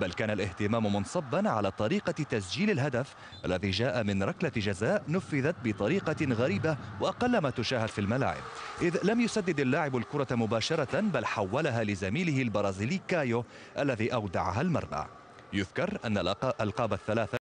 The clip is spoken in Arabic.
بل كان الاهتمام منصبا على طريقة تسجيل الهدف الذي جاء من ركلة جزاء نفذت بطريقة غريبة وأقل ما تشاهد في الملاعب. إذ لم يسدد اللاعب الكرة مباشرة بل حولها لزميله البرازيلي كايو الذي أودعها المرمى. يذكر أن الألقاب الثلاثة